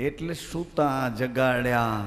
એટલે સૂતા જગાડ્યા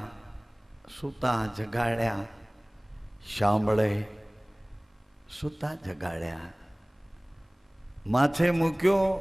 સૂતા જગાડ્યા, સાંભળે, સૂતા જગાડ્યા. માથે મૂક્યો,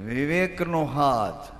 વિવેકનો હાથ,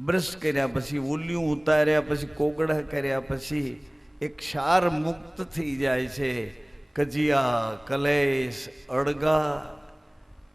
બ્રશ કર્યા પછી ઉલિયું ઉતાર્યા પછી કોગડા કર્યા પછી, એક ક્ષાર મુક્ત થઈ જાય છે. કજિયા, કલેશ, અડગા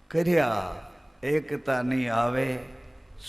કર્યા એકતા નહીં આવે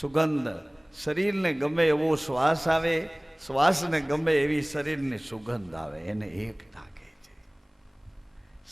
સુગંધ. શરીરને ગમે એવો શ્વાસ આવે, શ્વાસને ગમે એવી શરીરની સુગંધ આવે, એને એકતા કહે છે.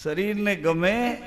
શરીરને ગમે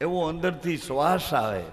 એવો અંદરથી શ્વાસ આવે,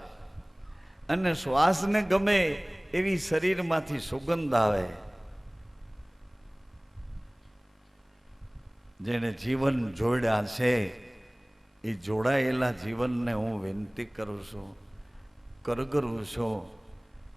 અને શ્વાસને ગમે એવી શરીરમાંથી સુગંધ આવે, જેણે જીવન જોડ્યા છે, એ જોડાયેલા જીવનને હું વિનંતી કરું છું, કરગરું છું.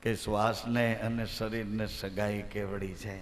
કે શ્વાસને અને શરીરને સગાઈ કેવડી છે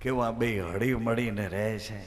કેવા બે હળી મળીને રહે છે.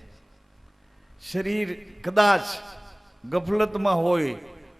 શરીર કદાચ ગફલતમાં હોય,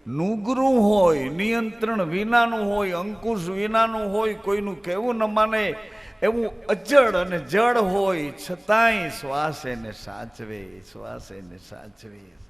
નુગરું હોય, નિયંત્રણ વિનાનું હોય, અંકુશ વિનાનું હોય, કોઈનું કહેવું ન માને, એવું અચળ અને જળ હોય, છતાંય શ્વાસ એને સાચવે, શ્વાસ એને સાચવે.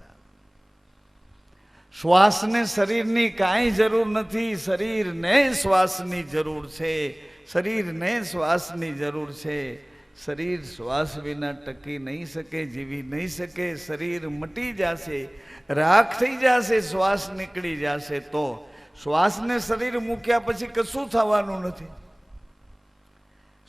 શ્વાસને શરીરની કાંઈ જરૂર નથી, શરીરને શ્વાસની જરૂર છે. શરીરને શ્વાસની જરૂર છે. શરીર શ્વાસ વિના ટકી નહીં શકે, જીવી નહીં શકે, શરીર મટી જશે, રાખ થઈ જશે, શ્વાસ નીકળી જશે તો. શ્વાસને શરીર મૂક્યા પછી કશું થવાનું નથી.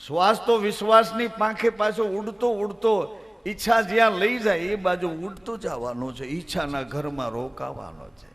શ્વાસ તો વિશ્વાસની પાંખે પાછો ઉડતો ઉડતો ઈચ્છા જ્યાં લઈ જાય, એ બાજુ ઉડતો જવાનો છે, ઈચ્છાના ઘરમાં રોકાવાનો છે.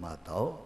માતાઓ,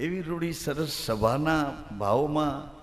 એવી રૂડી સરસ સભાના ભાવમાં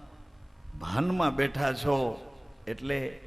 ભાનમાં બેઠા છો એટલે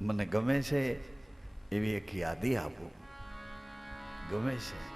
મને ગમે છે એવી એક યાદી આપું. ગમે છે.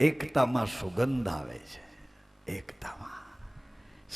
એકતામાં સુગંધ આવે છે. એકતામાં.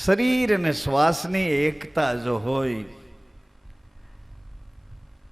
શરીર અને શ્વાસની એકતા જો હોય,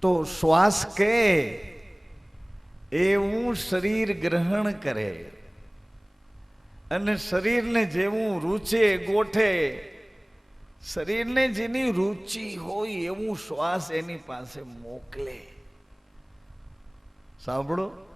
તો શ્વાસ કે એવું શરીર ગ્રહણ કરે. અને શરીરને જેવું રૂચે ગોઠે, શરીરને જેની રુચિ હોય એવું શ્વાસ એની પાસે મોકલે. સાંભળો.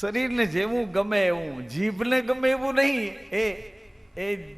શરીરને જેવું ગમે એવું, જીભને ગમે એવું નહીં, એ એ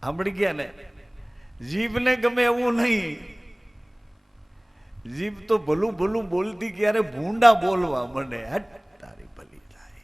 સાંભળી ગયા ને? જીભને ગમે એવું નહીં. જીભ તો ભલું ભલું બોલતી ક્યારે ભૂંડા બોલવા મને? હટ, તારી ભલી થાય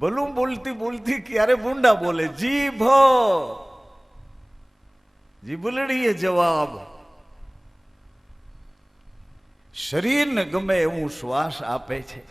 ભલું બોલતી બોલતી ક્યારે ભૂંડા બોલે? જીભ જીભલડીએ જવાબ. શરીરને ગમે એવું શ્વાસ આપે છે.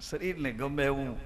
શરીરને ગમે એવું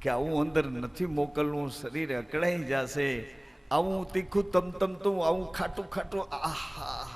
કે આવું અંદર નથી મોકલવું, શરીર અકળાઈ જશે, આવું તીખું તમતમતું, આવું ખાટું ખાટું, આહા,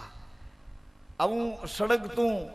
આવું સળગતું,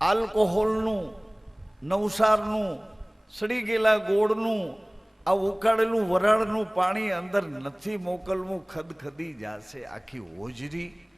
આલ્કોહોલનું, નવસારનું, સડી ગયેલા ગોળનું, આ ઉકાળેલું વરાળનું પાણી અંદર નથી મોકલવું, ખદખદી જશે, આખી હોજરી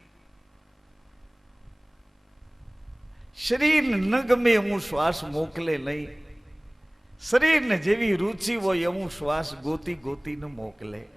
શરીરને ન ગમે એવું શ્વાસ મોકલે નહીં. શરીરને જેવી રુચિ હોય એવું શ્વાસ ગોતી ગોતીને મોકલે.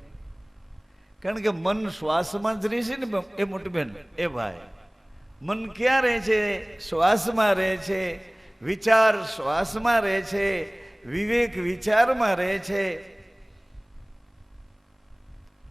કારણ કે મન શ્વાસમાં જ રહેશે ને એ મોટબેન એ ભાઈ. મન ક્યાં રહે છે? શ્વાસમાં રહે છે. વિચાર શ્વાસમાં રહે છે. વિવેક વિચારમાં રહે છે.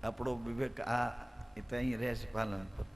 આપણો વિવેક આ એ તો અહીં રહે છે પાલનપુર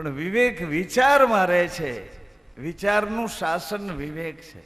પણ વિવેક વિચારમાં રહે છે. વિચારનું શાસન વિવેક છે.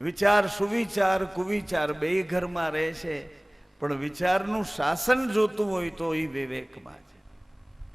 વિચાર સુવિચાર, કુવિચાર બે ઘરમાં રહે છે. પણ વિચારનું શાસન જોતું હોય તો એ વિવેકમાં છે.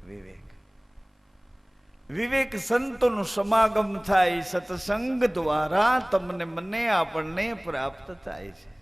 વિવેક. વિવેક સંતોનું સમાગમ થાય, સત્સંગ દ્વારા તમને મને, આપણને પ્રાપ્ત થાય છે.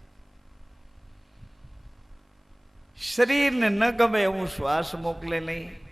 શરીરને ન ગમે એવું શ્વાસ મોકલે નહીં.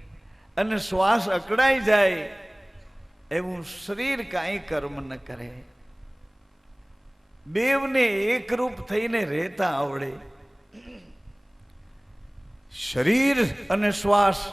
અને શ્વાસ અકળાઈ જાય, એવું શરીર કાંઈ કર્મ ન કરે. બેવને એકરૂપ થઈને રહેતા આવડે. શરીર અને શ્વાસ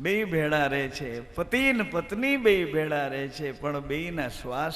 બે ભેળા રહે છે. પતિ ને પત્ની બે ભેળા રહે છે, પણ બેયના શ્વાસ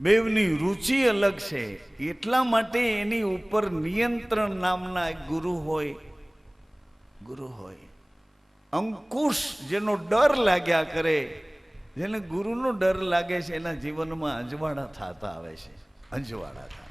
બેવની રુચિ અલગ છે. એટલા માટે એની ઉપર નિયંત્રણ નામના ગુરુ હોય ગુરુ હોય. અંકુશ જેનો ડર લાગ્યા કરે, જેને ગુરુનો ડર લાગે છે, એના જીવનમાં અંજવાળા થતા આવે છે. અંજવાળા થતા.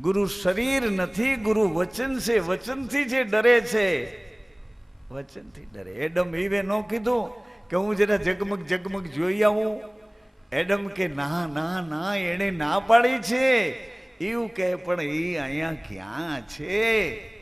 ગુરુ શરીર નથી, ગુરુ વચન છે. વચનથી જે ડરે છે, વચનથી ડરે. એડમ ઈવે ન કીધું કે હું જરા જગમગ જગમગ જોઈ આવું. એડમ કે, ના ના ના, એણે ના પાડી છે. એવું કહે પણ એ અહીંયા ક્યાં છે?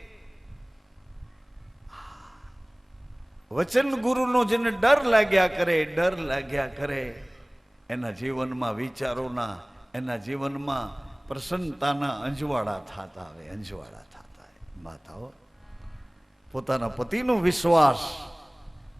વચન ગુરુનો જેને ડર લાગ્યા કરે, ડર લાગ્યા કરે, એના જીવનમાં વિચારોના, એના જીવનમાં પ્રસન્નતાના અંજવાળા થતા આવે, અંજવાળા થતા માતાઓ, પોતાના પતિનો વિશ્વાસ,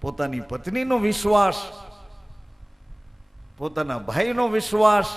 પોતાની પત્નીનો વિશ્વાસ, પોતાના ભાઈનો વિશ્વાસ,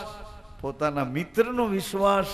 પોતાના મિત્રનો વિશ્વાસ,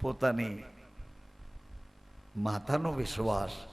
પોતાની માતાનો વિશ્વાસ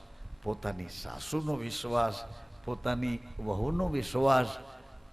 પોતાની સાસુનો વિશ્વાસ, પોતાની વહુનો વિશ્વાસ,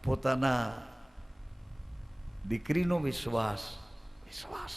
પોતાના દીકરીનો વિશ્વાસ વિશ્વાસ.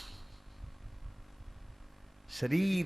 શરીર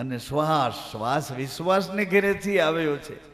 અને શ્વાસ શ્વાસ વિશ્વાસને ઘેરેથી આવ્યો છે.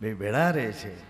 બે ભેળા રહે છે.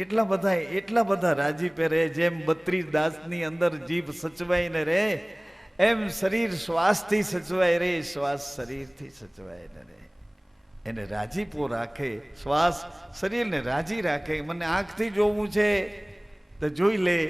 એટલા બધા એટલા બધા રાજીપે રહે જેમ બત્રીસ દાસની અંદર જીભ સચવાઈને રહે એમ શરીર શ્વાસથી સચવાય રે, શ્વાસ શરીરથી સચવાઈને રહે એને રાજીપો રાખે, શ્વાસ શરીરને રાજી રાખે, મને આંખથી જોવું છે, તો જોઈ લે?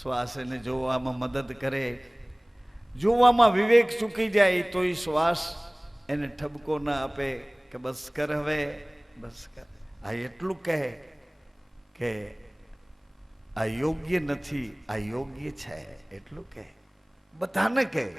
શ્વાસ એને જોવામાં મદદ કરે. જોવામાં વિવેક ચૂકી જાય તો એ શ્વાસ એને ઠબકો ના આપે કે બસ કર હવે, બસ કર. આ એટલું કહે કે આ યોગ્ય નથી, આ યોગ્ય છે, એટલું કહે. બધાને કહે,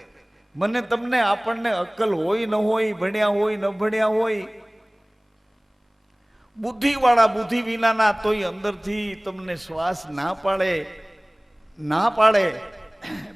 મને તમને આપણને અક્કલ હોય ન હોય, ભણ્યા હોય, ન ભણ્યા હોય, બુદ્ધિવાળા બુદ્ધિ વિનાના તોય અંદરથી તમને શ્વાસ ના પાડે ના પાડે.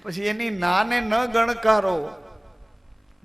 પછી એની નાને ન ગણકારો.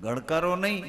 ગણકારો નહીં,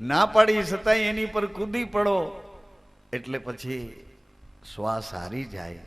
ના પાડી છતાંય એની પર કૂદી પડો. એટલે પછી શ્વાસ હારી જાય.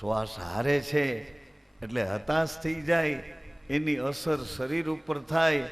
શ્વાસ હારે છે. એટલે હતાશ થઈ જાય, એની અસર શરીર ઉપર થાય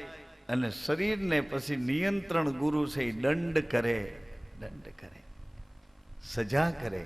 અને શરીરને પછી નિયંત્રણ ગુરુ છે એ દંડ કરે દંડ કરે, સજા કરે.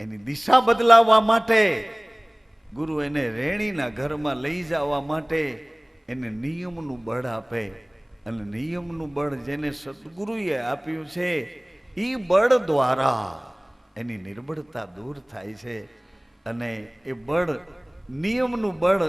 એની દિશા બદલાવવા માટે ગુરુ એને રેણીના ઘરમાં લઈ જવા માટે એને નિયમનું બળ આપે અને નિયમનું બળ જેને સદગુરુએ આપ્યું છે એ બળ દ્વારા એની નિર્બળતા દૂર થાય છે. અને એ બળ, નિયમનું બળ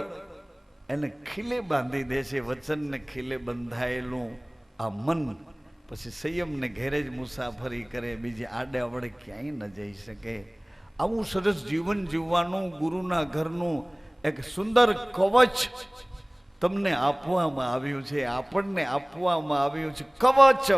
એને ખીલે બાંધી દે છે, વચનને ખીલે બંધાયેલું આ મન. પછી સંયમને ઘેરે જ મુસાફરી કરે, બીજી આડે અવડે ક્યાંય ન જઈ શકે. આવું સરસ જીવન જીવવાનું ગુરુના ઘરનું એક સુંદર કવચ તમને આપવામાં આવ્યું છે, આપણને આપવામાં આવ્યું છે. કવચ!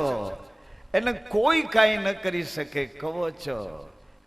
એને કોઈ કાંઈ ન કરી શકે, કવચ.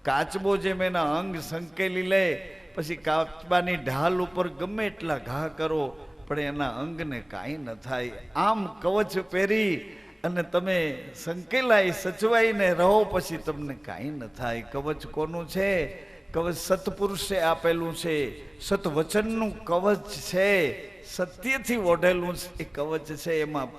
કાચબો જેમ એના અંગ સંકેલી લે, પછી કાચબાની ઢાલ ઉપર ગમે એટલા ઘા કરો, પણ એના અંગને કાંઈ ન થાય. આમ કવચ પહેરી અને તમે સંકેલાઈ સચવાઈને રહો, પછી તમને કાંઈ ન થાય. કવચ કોનું છે? કવચ સત્પુરુષે આપેલું છે. સતવચનનું કવચ છે. સત્યથી ઓઢેલું એ કવચ છે. એમાં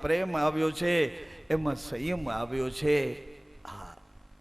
પ્રેમ આવ્યો છે. એમાં સંયમ આવ્યો છે.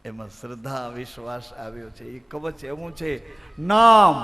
એમાં શ્રદ્ધા, વિશ્વાસ આવ્યો છે. એ કવચ એવું છે, નામ.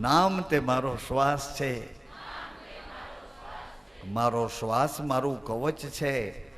નામ તે મારો શ્વાસ છે. મારો શ્વાસ મારું કવચ છે.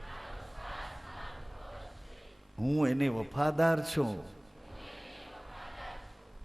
હું એને વફાદાર છું.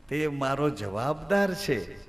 તે મારો જવાબદાર છે.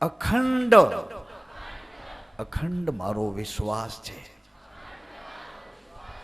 અખંડ. અખંડ મારો વિશ્વાસ છે.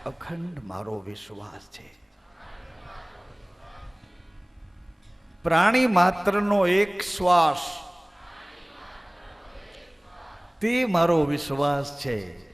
અખંડ મારો વિશ્વાસ છે. પ્રાણી માત્રનો એક શ્વાસ. તે મારો વિશ્વાસ છે.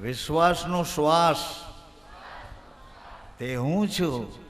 વિશ્વાસનો શ્વાસ. તે હું છું.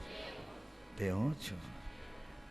તે હું છું.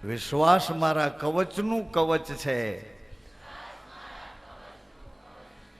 વિશ્વાસ મારા કવચનું કવચ છે.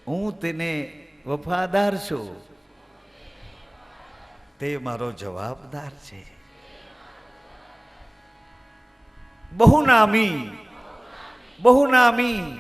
હું તેને વફાદાર છું. તે મારો જવાબદાર છે. બહુ નામી બહુ નામી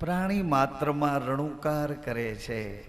પ્રાણી માત્રમાં રણુકાર કરે છે.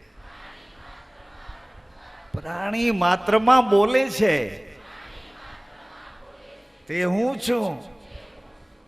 પ્રાણી માત્રમાં બોલે છે. તે હું છું.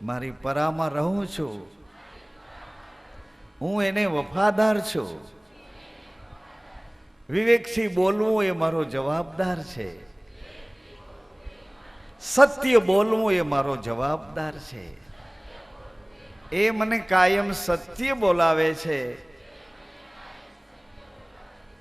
મારી પરામાં રહું છું. હું એને વફાદાર છું. વિવેકથી બોલવું એ મારો જવાબદાર છે. સત્ય બોલવું એ મારો જવાબદાર છે. એ મને કાયમ સત્ય બોલાવે છે.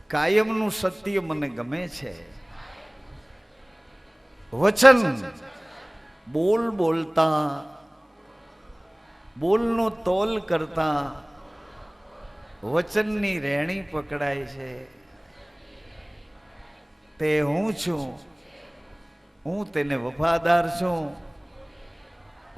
કાયમનું સત્ય મને ગમે છે. વચન. બોલ બોલતા. બોલનો તોલ કરતા. વચનની રેણી પકડાય છે. તે હું છું. હું તેને વફાદાર છું.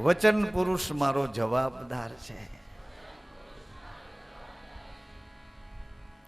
વચન પુરુષ મારો જવાબદાર છે.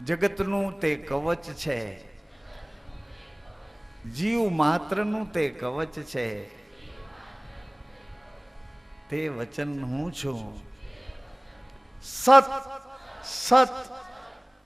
જગતનું તે કવચ છે. જીવ માત્રનું તે કવચ છે. તે વચન હું છું. સત સત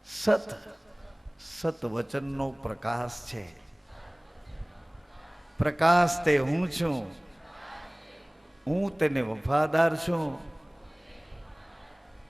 સત. સત વચનનો પ્રકાશ છે. પ્રકાશ તે હું છું. હું તેને વફાદાર છું.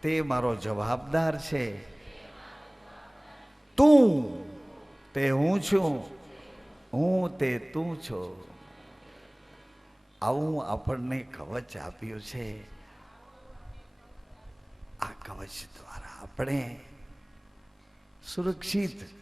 તે મારો જવાબદાર છે. તું તે હું છું. હું તે તું છો. આવું આપણને કવચ આપ્યું છે. આ કવચ દ્વારા આપણે સુરક્ષિત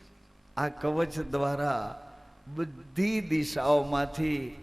આ કવચ દ્વારા બધી દિશાઓમાંથી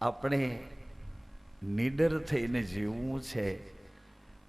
આપણે નીડર થઈને જીવવું છે.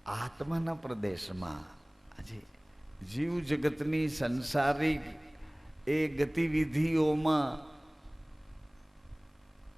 આત્માના પ્રદેશમાં આજે જીવ જગતની સંસારિક એ ગતિવિધિઓમાં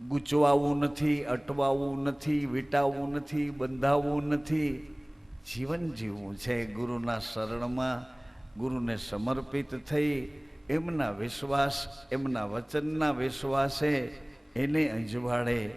ગૂંચવાવું નથી, અટવાવું નથી વીટાવવું નથી બંધાવવું નથી. જીવન જીવવું છે. ગુરુના શરણમાં ગુરુને સમર્પિત થઈ એમના વિશ્વાસ, એમના વચનના વિશ્વાસે એને અંજવાળે.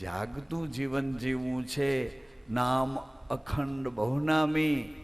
જાગતું જીવન જીવવું છે, નામ અખંડ બહુનામી.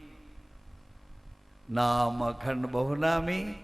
નામ અખંડ બહુનામી.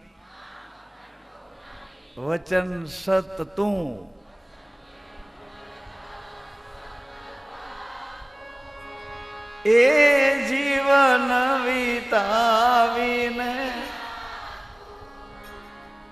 વચન સત તું એ જીવન વિતાવીને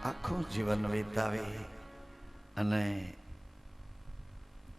આખું જીવન વિતાવી અને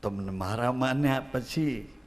તમને મારા માન્યા પછી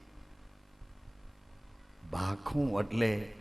ભાખું એટલે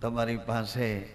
તમારી પાસે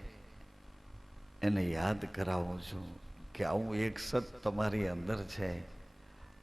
એને યાદ કરાવું છું કે આવું એક સત તમારી અંદર છે.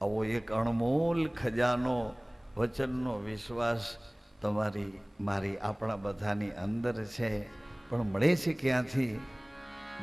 આવો એક અણમોલ ખજાનો, વચનનો વિશ્વાસ તમારી, મારી આપણા બધાની અંદર છે. પણ મળે છે ક્યાંથી?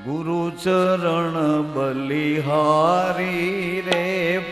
ગુરુ ચરણ બલિહારી રે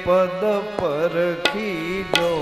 પદ પરખી જો.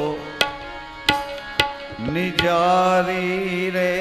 નિજારી રે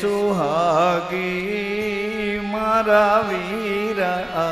સુહાગી મારા વીરા,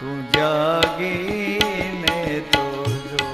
તું જાગીને તો જો.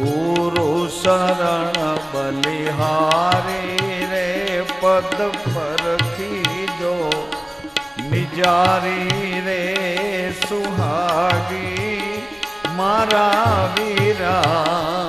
ગુરુ શરણ બલિહારી રે પદ પર નિજારી રે સુહાગી મારા વીરા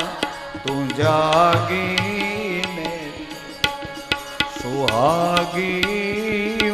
તું જાગીને સુહાગી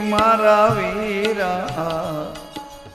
મારા વીરા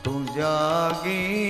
તું જાગીને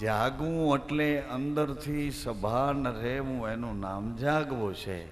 જાગવું એટલે અંદરથી સભાન રહેવું, એનું નામ જાગવું છે.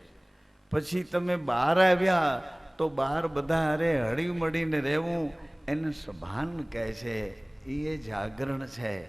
પછી તમે બહાર આવ્યા તો બહાર બધા અરે હળી મળીને રહેવું, એને સભાન કહે છે. એ જાગરણ છે.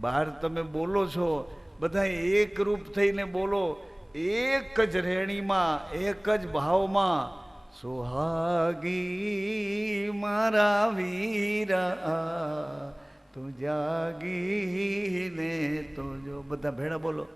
બહાર તમે બોલો છો, બધા એક રૂપ થઈને બોલો, એક જ રેણીમાં, એક જ ભાવમાં, સુહાગી મારા વીરા તું જાગીને તો જો બધા ભેળા બોલો.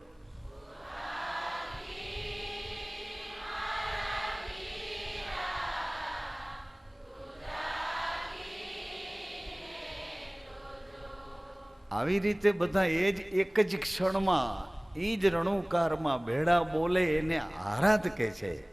આવી રીતે બધા એ જ એક જ ક્ષણમાં એ જ રણુકારમાં ભેળા બોલે એને આરાધ કહે છે.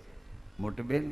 મોટબેન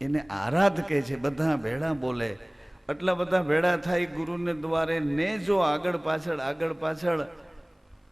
એને આરાધ કહે છે, બધા ભેળા બોલે. એટલા બધા ભેળા થાય ગુરુને દ્વારે ને જો આગળ પાછળ આગળ પાછળ,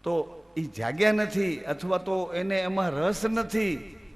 તો એ જાગ્યા નથી અથવા તો એને એમાં રસ નથી,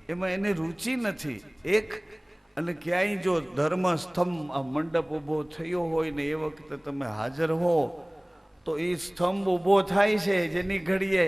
એમાં એને રુચિ નથી. એક, અને ક્યાંય જો ધર્મ સ્તંભ આ મંડપ ઊભો થયો હોય ને એ વખતે તમે હાજર હો, તો એ સ્તંભ ઊભો થાય છે જેની ઘડીએ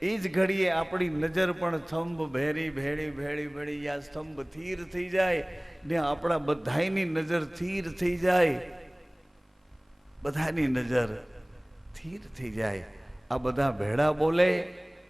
એ જ ઘડીએ આપણી નજર પણ સ્તંભ ભેરી ભેળી ભેળી ભેળી આ સ્તંભ થીર થઈ જાય. ને આપણા બધાની નજર થીર થઈ જાય. બધાની નજર થીર થઈ જાય. આ બધા ભેળા બોલે,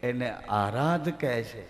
એને આરાધ કહે છે.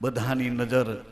બધાની નજર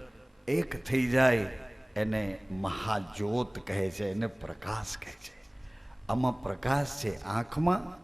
એક થઈ જાય, એને મહાજ્યોત કહે છે, એને પ્રકાશ કહે છે. આમાં પ્રકાશ છે આંખમાં,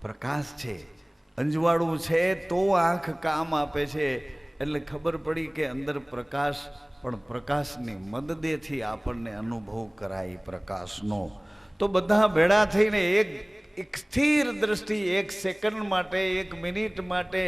પ્રકાશ છે. અંજવાળું છે તો આંખ કામ આપે છે. એટલે ખબર પડી કે અંદર પ્રકાશ, પણ પ્રકાશની મદદેથી આપણને અનુભવ કરાય પ્રકાશનો. તો બધા ભેળા થઈને એક એક સ્થિર દ્રષ્ટિ, એક સેકન્ડ માટે, એક મિનિટ માટે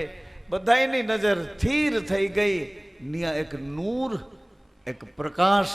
બધાયની નજર સ્થિર થઈ ગઈ. ત્યાં એક નૂર, એક પ્રકાશ,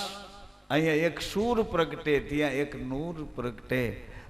અહીંયા એક સૂર પ્રગટે, ત્યાં એક નૂર પ્રગટે.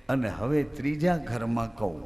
અને હવે ત્રીજા ઘરમાં કહું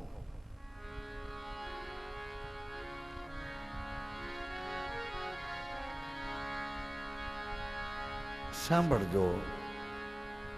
સાંભળજો.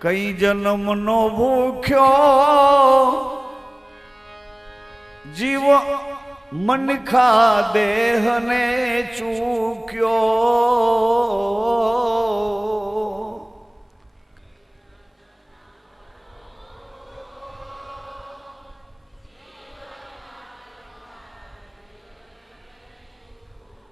કઈ જન્મનો ભૂખ્યો જીવ મનખા દેહને ચૂક્યો.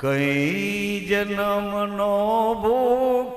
કઈ જન્મનો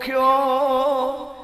ભૂખ્યો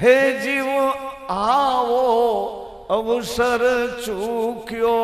હે જીવ, આવો અવસર ચૂક્યો.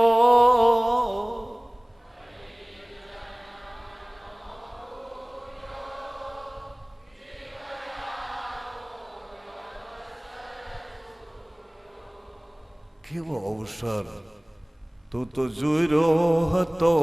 કેવો અવસર? તું તો જોઈ રહ્યો હતો.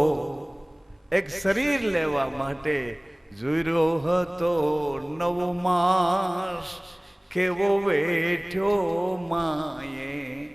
એક શરીર લેવા માટે જોયો હતો નવ માસ, કેવો વેઠ્યો માએ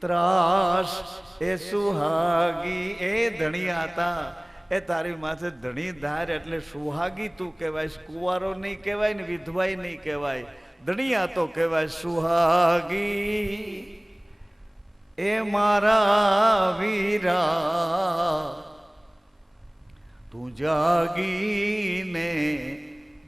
ત્રાસ. એ સુહાગી, એ ધણિયા હતા એ તારી માથે ધણી ધાર એટલે સુહાગી તું કહેવાય, કુંવારો નહીં કહેવાય ને વિધવાય નહીં કહેવાય. ધણિયા તો કહેવાય સુહાગી. એ મારા વીરા જાગીને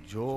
જો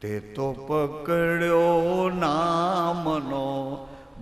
તે તો પકડ્યો નામનો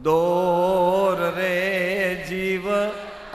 દોર રે જીવ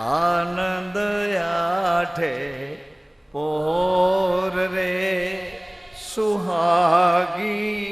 આનંદ આઠે પોર રે સુહાગી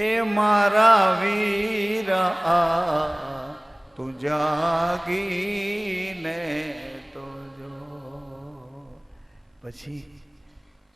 એ મારા વીરા તું જાગીને પછી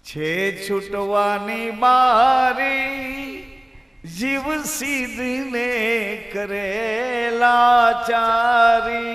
છે છૂટવાની બારી જીવ સીધને કરેલા ચારી.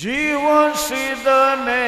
જીવ સીધને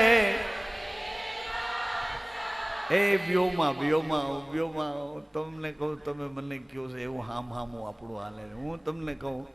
એ વ્યોમાં વ્યોમાં વ્યોમાં તમને કહું, તમે મને કહો છો, એવું હામ હામું આપણું હાલે હું તમને કહું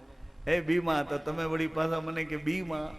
એ બીમાં તો તમે વળી પાછા મને કે બીમાં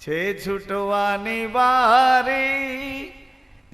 છે છૂટવાની વારી,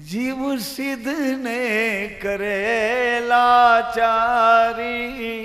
જીવ સિદ્ધને કરેલા ચારી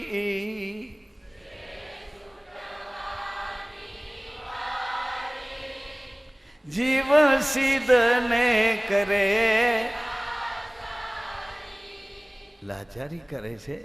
જીવ સિદ્ધને કરે લાચારી કરે છે?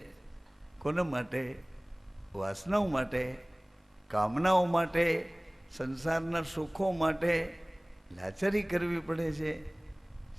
કોના માટે? વાસનાઓ માટે? કામનાઓ માટે, સંસારના સુખો માટે લાચારી કરવી પડે છે.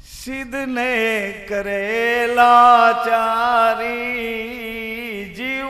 સિદ્ધને કરેલા લાચારી, જીવ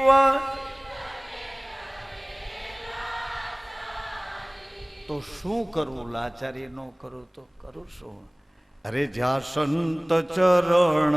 તો શું કરવું લાચારી ન કરું તો કરું શું? અરે જ્યાં સંત ચરણ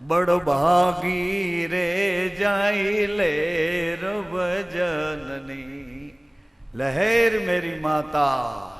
બડભાગી રે જાય લે ભજનની લહેર મેરી માતા.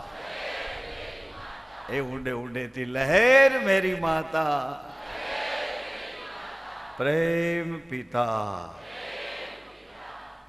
એ ઊંડે ઉડેથી લહેર મેરી માતા. પ્રેમ પિતા.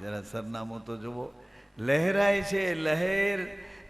જરા સરનામું તો જુઓ. લહેરાય છે લહેર,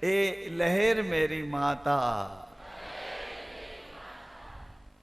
એ લહેર મેરી માતા.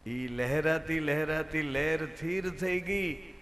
ઈ લહેરાતી લહેરાતી લહેર થીર થઈ ગઈ.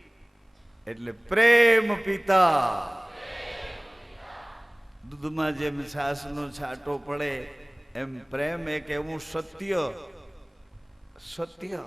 એટલે પ્રેમ પિતા. દૂધમાં જેમ છાસનો છાંટો પડે, એમ પ્રેમ એક એવું સત્ય સત્ય.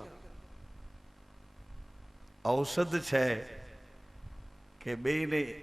ઔષધ છે કે બેને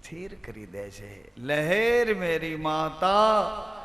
સ્થિર કરી દે છે. લહેર મેરી માતા.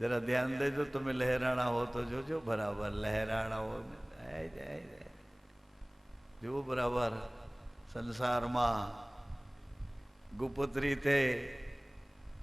જરા ધ્યાન દેજો, તમે લહેરાણા હો તો જોજો. બરાબર, લહેરાણા હો. જુઓ બરાબર, સંસારમાં ગુપ્ત રીતે,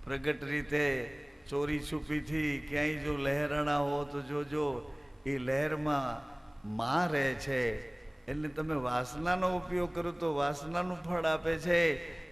પ્રગટ રીતે, ચોરી છુપીથી ક્યાંય જો લહેરાણા હો તો જોજો, એ લહેરમાં માં રહે છે. એટલે તમે વાસનાનો ઉપયોગ કરો તો વાસનાનું ફળ આપે છે.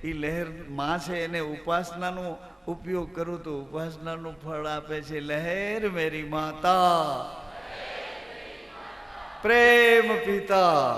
એ લહેરમાં છે, એને ઉપાસનાનો ઉપયોગ કરું તો ઉપાસનાનું ફળ આપે છે, લહેર મેરી માતા. પ્રેમ પિતા.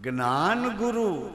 જ્ઞાન ગુરુ.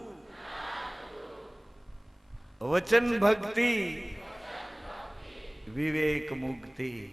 વચન ભક્તિ. વિવેક મુક્તિ.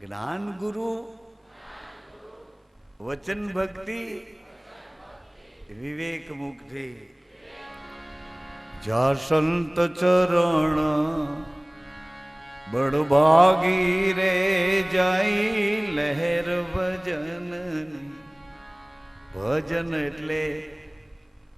જ્ઞાન ગુરુ. વચન ભક્તિ. વિવેક મુક્તિ. જા સંત ચરણ બડભાગી રે જાય લહેર ભજન ભજન એટલે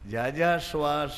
જાજા શ્વાસ,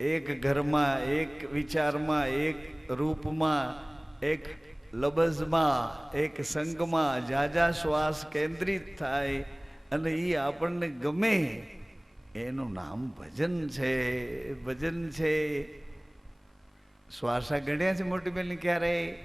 એક ઘરમાં, એક વિચારમાં, એક રૂપમાં, એક લબઝમાં, એક સંગમાં જાજા શ્વાસ કેન્દ્રિત થાય અને એ આપણને ગમે. એનું નામ ભજન છે ભજન છે. શ્વાસા ગણ્યા છે મોટી બેન ક્યારેય?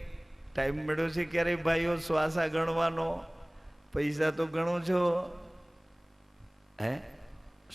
ટાઈમ મળ્યો છે ક્યારેય ભાઈઓ શ્વાસા ગણવાનો? પૈસા તો ગણો છો. હે?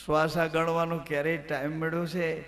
શ્વાસા ગણવાનો ક્યારેય ટાઈમ મળ્યો છે?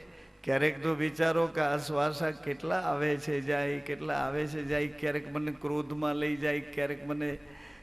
ક્યારેક તો વિચારો કે આ શ્વાસા કેટલા આવે છે જાય, કેટલા આવે છે જાય, ક્યારેક મને ક્રોધમાં લઈ જાય, ક્યારેક મને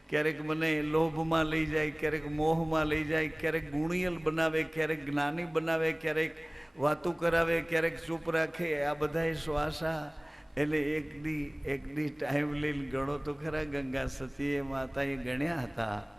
ક્યારેક મને લોભમાં લઈ જાય, ક્યારેક મોહમાં લઈ જાય, ક્યારેક ગુણિયલ બનાવે, ક્યારેક જ્ઞાની બનાવે, ક્યારેક વાતું કરાવે, ક્યારેક ચૂપ રાખે, આ બધાય શ્વાસા. એટલે એક દી એક દી ટાઈમ લઈને ગણો તો ખરા ગંગા સતીએ માતાએ ગણ્યા હતા.